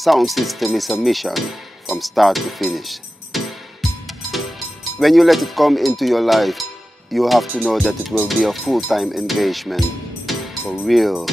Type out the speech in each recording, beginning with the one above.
Sound system is a mission from start to finish. When you let it come into your life, you have to know that it will be a full-time engagement. For real.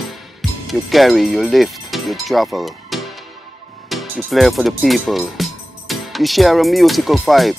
You carry, you lift, you travel. You play for the people. You share a musical vibe.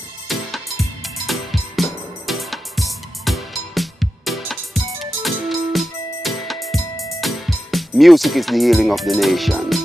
Music is the healing of the nation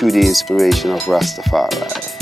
through the inspiration of Rastafari.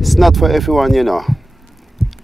It's not for everyone, you know.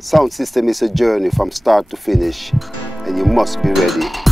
Sound system is a journey from start to finish, and you must be ready.